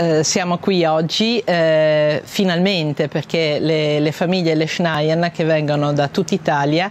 Eh, siamo qui oggi eh, finalmente perché le, le famiglie Leschneien che vengono da tutta Italia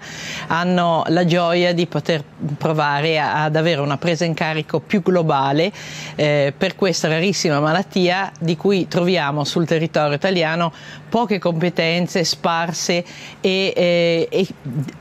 hanno la gioia di poter provare a, ad avere una presa in carico più globale eh, per questa rarissima malattia di cui troviamo sul territorio italiano poche competenze sparse e, eh, e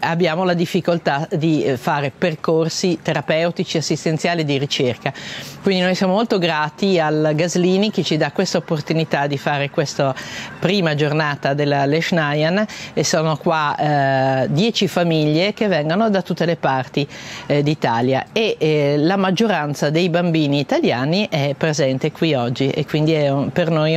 abbiamo la difficoltà di fare percorsi terapeutici, assistenziali di ricerca. Quindi noi siamo molto grati al Gaslini che ci dà questa opportunità di fare questa prima giornata della Leschnayan e sono qua eh, dieci famiglie che vengono da tutte le parti eh, d'Italia e eh, la maggioranza dei bambini italiani è presente qui oggi e quindi è un, per noi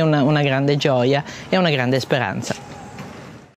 una, una grande gioia e una grande speranza.